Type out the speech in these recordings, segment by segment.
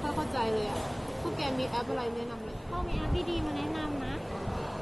เข้าใจเลยอะพวกแกมีแอปอะไรแนะนำเลยเรามีแอปดีๆมาแนะนำนะ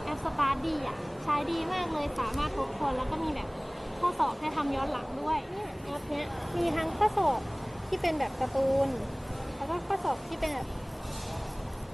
แอปสตาร์ดีอะ ใช้ดีมากเลย สามารถทบทวนแล้วก็มีแบบข้อสอบให้ทำย้อนหลังด้วย เนี่ยแอปเนี้ยมีทั้งข้อสอบที่เป็นแบบการ์ตูน แล้วก็ข้อสอบที่เป็นแบบ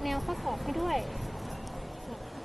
แนวข้อสอบให้ด้วย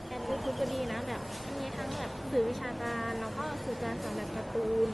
แอปยูทูบก็ดีนะแบบมีทั้งแบบสื่อวิชาการแล้วก็สื่อการสอนแบบการ์ตูน